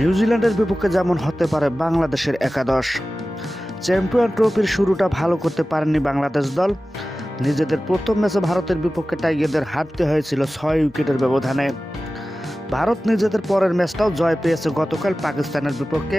নিউজিল্যান্ডের বিপক্ষে যেমন হতে পারে বাংলাদেশের একাদশ। চ্যাম্পিয়ন ট্রফির শুরুটা ভালো করতে পারেনি বাংলাদেশ দল। নিজেদের প্রথম ম্যাচে ভারতের বিপক্ষে টাইগারদের হারতে হয়েছিল ছয় উইকেটের ব্যবধানে। ভারত নিজেদের পরের ম্যাচটাও জয় পেয়েছে গতকাল পাকিস্তানের বিপক্ষে।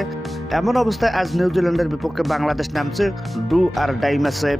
এমন অবস্থায় আজ নিউজিল্যান্ডের বিপক্ষে বাংলাদেশ নামছে ডু আর ডাই ম্যাচে।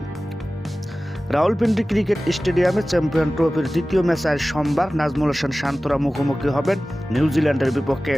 রাউলপিন্ডি ক্রিকেট স্টেডিয়ামে চ্যাম্পিয়ন ট্রফির দ্বিতীয় ম্যাচে আজ সোমবার। নাজমুল হোসেন শান্তরা মুখোমুখি হবেন নিউজিল্যান্ডের বিপক্ষে।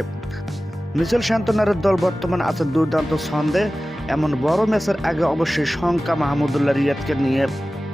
মিচেল শান্তনারের দল বর্তমান আছে দুর্দান্ত ছন্দে। এমন বড় ম্যাচের আগে অবশ্যই শঙ্কা মাহমুদুল্লাহ রিয়াদকে নিয়ে।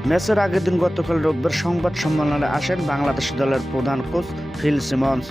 ম্যাচের আগের দিন গতকাল রোববার সংবাদ সম্মেলনে আসেন বাংলাদেশ দলের প্রধান কোচ ফিল সিমন্স।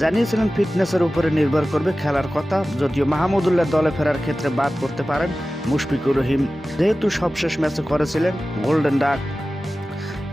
জানিয়েছিলেন, ফিটনেসের উপরে নির্ভর করবে খেলার কথা, যদিও মাহমুদুল্লাহ দলে ফেরার ক্ষেত্রে বাদ করতে পারেন মুশফিকুর রহিম। যেহেতু সবশেষ ম্যাচে করেছিলেন গোল্ডেন ডাক।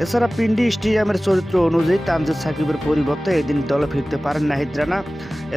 এছাড়া পিন্ডি স্টেডিয়ামের চরিত্র অনুযায়ী তানজিদ সাকিবের পরিবর্তে এদিন দলে ফিরতে পারেন নাহিদ রানা।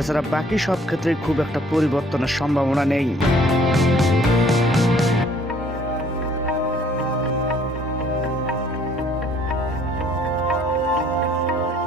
এছাড়া বাকি সব ক্ষেত্রে খুব একটা পরিবর্তনের সম্ভাবনা নেই।